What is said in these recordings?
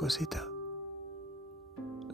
cosita.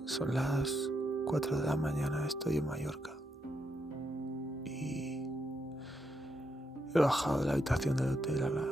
Son las 4 de la mañana, estoy en Mallorca. Y he bajado de la habitación del hotel a la,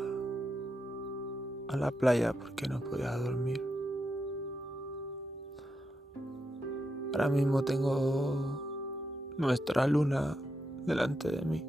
a la playa porque no podía dormir. Ahora mismo tengo nuestra luna delante de mí.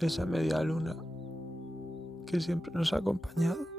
Esa media luna que siempre nos ha acompañado.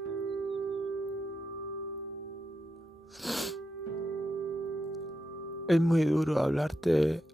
Es muy duro hablarte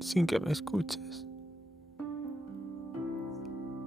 sin que me escuches.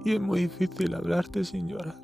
Y es muy difícil hablarte sin llorar.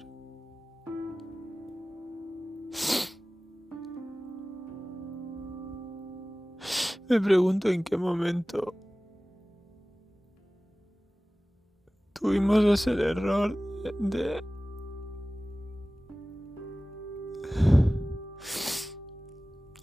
Me pregunto en qué momento tuvimos ese error de...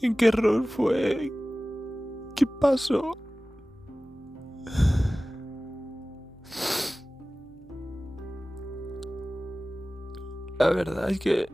¿En qué error fue? ¿Qué pasó? La verdad es que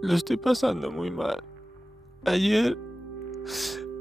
lo estoy pasando muy mal. Ayer,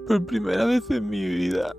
por primera vez en mi vida,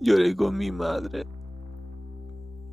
lloré con mi madre.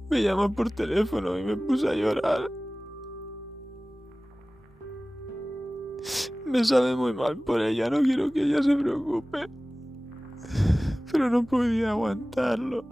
Me llamó por teléfono y me puse a llorar. Me sabe muy mal por ella, no quiero que ella se preocupe. Pero no podía aguantarlo.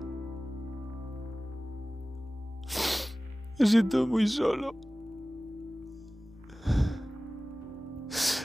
Me siento muy solo.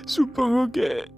Supongo que...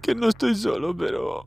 que no estoy solo, pero...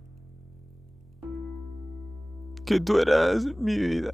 que tú eras mi vida.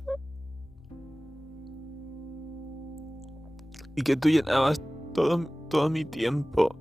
Y que tú llenabas todo, todo mi tiempo.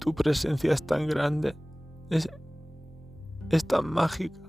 Tu presencia es tan grande. Es, es tan mágica.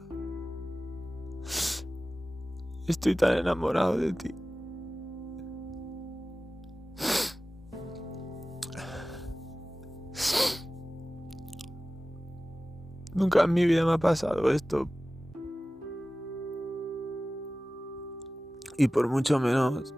Estoy tan enamorado de ti. Nunca en mi vida me ha pasado esto. Y por mucho menos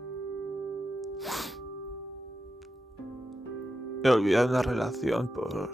he olvidado una relación por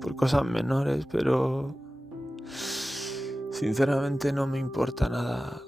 por cosas menores, pero sinceramente no me importa nada.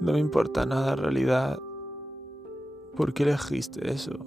No me importa nada en realidad. ¿Por qué elegiste eso?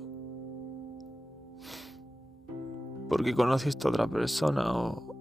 ¿Porque conociste a otra persona o...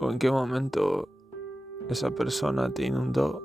¿O en qué momento esa persona te inundó?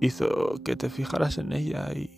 Hizo que te fijaras en ella y,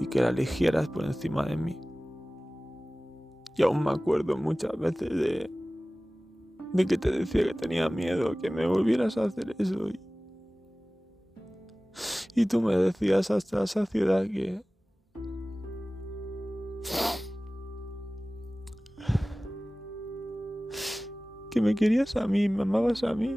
y que la eligieras por encima de mí. Y aún me acuerdo muchas veces de, de que te decía que tenía miedo, que me volvieras a hacer eso. Y, y tú me decías hasta la saciedad que... Que me querías a mí, me amabas a mí.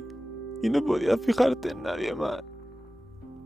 Y no podías fijarte en nadie más.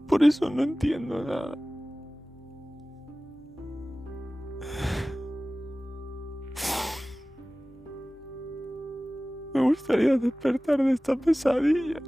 Por eso no entiendo nada. Me gustaría despertar de esta pesadilla.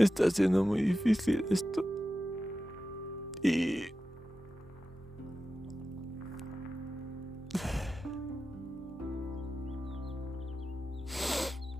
Está siendo muy difícil esto. Y...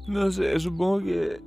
No sé, supongo que...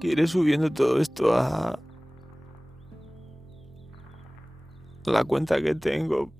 Que iré subiendo todo esto a... La cuenta que tengo.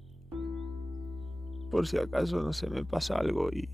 Por si acaso no se me pasa algo y...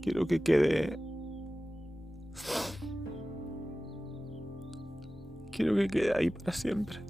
Quiero que quede Quiero que quede ahí para siempre.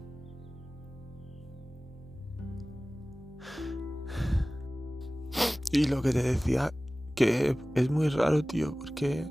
Y lo que te decía, que es muy raro, tío, porque...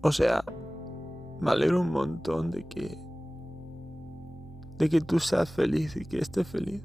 O sea, me alegro un montón de que... De que tú seas feliz y que estés feliz.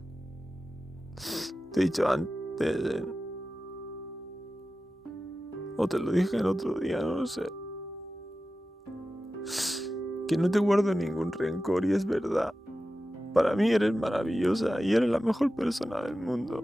te he dicho antes, te lo dije el otro día, no lo sé. Que no te guardo ningún rencor y es verdad. Para mí eres maravillosa y eres la mejor persona del mundo.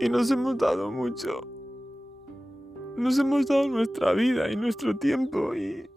Y nos hemos dado mucho. Nos hemos dado nuestra vida y nuestro tiempo y,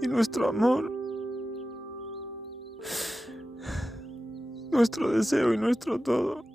y nuestro amor. Nuestro deseo y nuestro todo.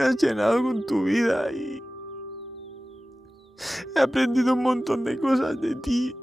Me has llenado con tu vida y he aprendido un montón de cosas de ti.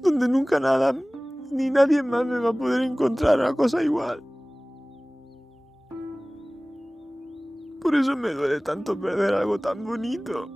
Donde nunca nada ni nadie más me va a poder encontrar una cosa igual. Por eso me duele tanto perder algo tan bonito.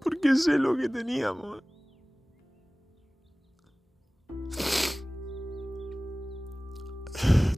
Porque sé lo que teníamos.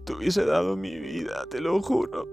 Te hubiese dado mi vida, te lo juro.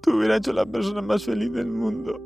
Te hubiera hecho la persona más feliz del mundo.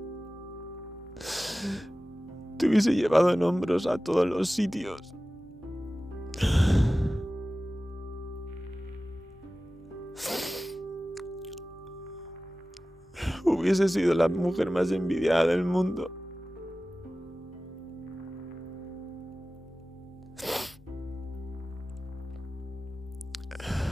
Te hubiese llevado en hombros a todos los sitios. Hubiese sido la mujer más envidiada del mundo.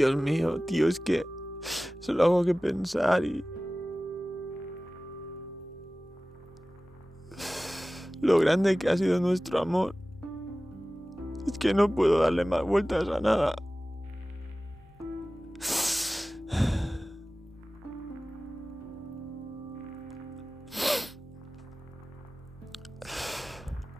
Dios mío, tío, es que solo hago que pensar y... Lo grande que ha sido nuestro amor. Es que no puedo darle más vueltas a nada.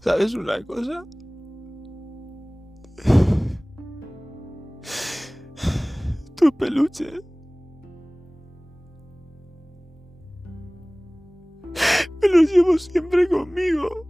¿Sabes una cosa? Tu peluche. Me los llevo siempre conmigo.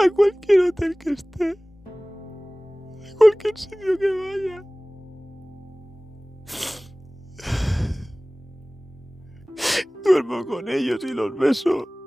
A cualquier hotel que esté. A cualquier sitio que vaya. Duermo con ellos y los beso.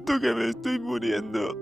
Siento que me estoy muriendo.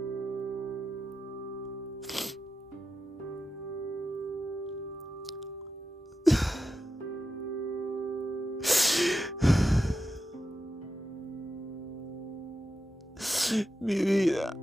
Mi vida.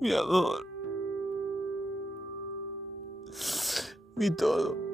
Mi amor. Mi todo.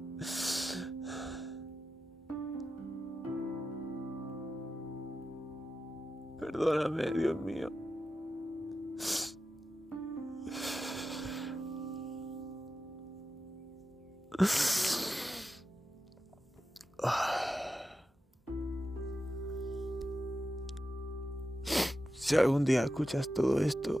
Si algún día escuchas todo esto,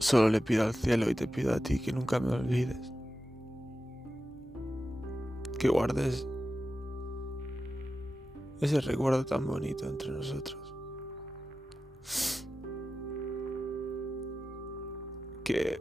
solo le pido al cielo y te pido a ti que nunca me olvides. Que guardes ese recuerdo tan bonito entre nosotros. Que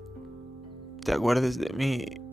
te acuerdes de mí.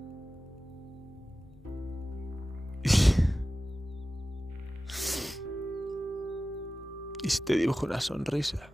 Y si te dibujo una sonrisa.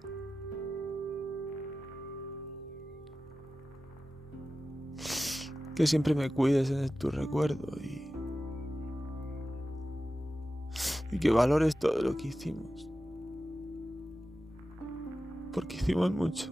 Que siempre me cuides en tu recuerdo y y que valores todo lo que hicimos. Porque hicimos mucho.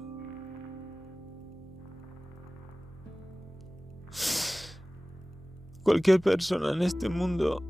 Cualquier persona en este mundo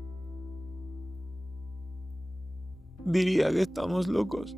diría que estamos locos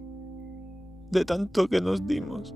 de tanto que nos dimos.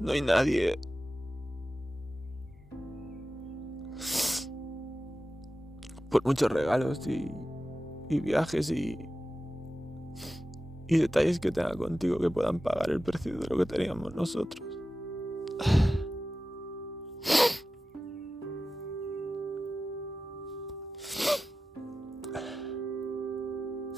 No hay nadie por muchos regalos y, y viajes y, y detalles que tenga contigo que puedan pagar el precio de lo que teníamos nosotros.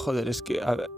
Joder, es que a ver,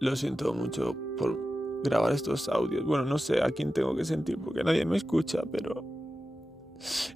lo siento mucho por grabar estos audios. Bueno, no sé a quién tengo que sentir porque nadie me escucha, pero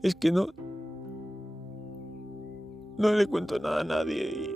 es que no no le cuento nada a nadie y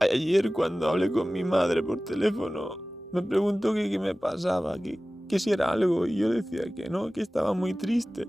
ayer cuando hablé con mi madre por teléfono me preguntó que qué me pasaba, que, que si era algo y yo decía que no, que estaba muy triste,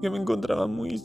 que me encontraba muy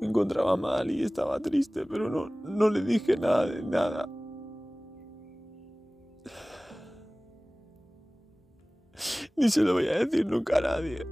me encontraba mal y estaba triste, pero no, no le dije nada de nada. Ni se lo voy a decir nunca a nadie.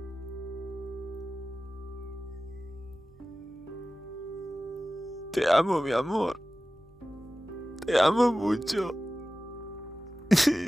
Te amo, mi amor. Te amo mucho.